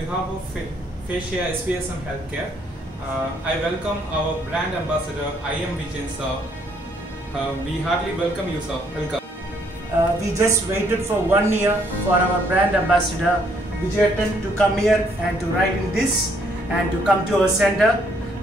behalf of Fa- Fascia SVSM Healthcare, uh, I welcome our brand ambassador IM Vijayan sir. Uh, we heartily welcome you sir. Welcome. Uh, we just waited for one year for our brand ambassador Vijayatan to come here and to write in this and to come to our center.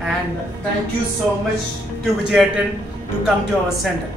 And thank you so much to Vijayatan to come to our center.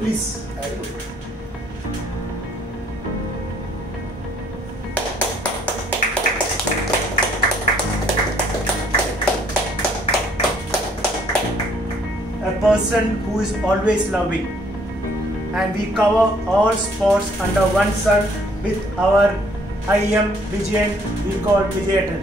Please. A person who is always loving and we cover all sports under one sun with our IM Vijayan we call Vijayatan.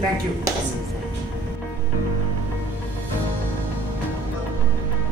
Thank you.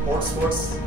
Hot Sports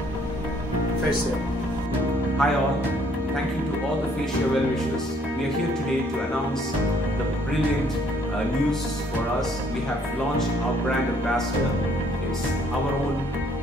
Fascia. Hi all, thank you to all the Fascia well wishers. We are here today to announce the brilliant uh, news for us. We have launched our brand ambassador. It's our own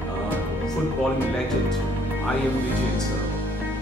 uh, footballing legend, IM Vijayan sir.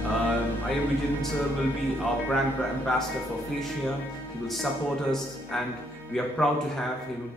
Um, IM Vijayan sir will be our brand ambassador for Fascia. He will support us and we are proud to have him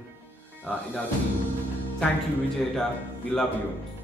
uh, in our team. Thank you Vijayata, we love you.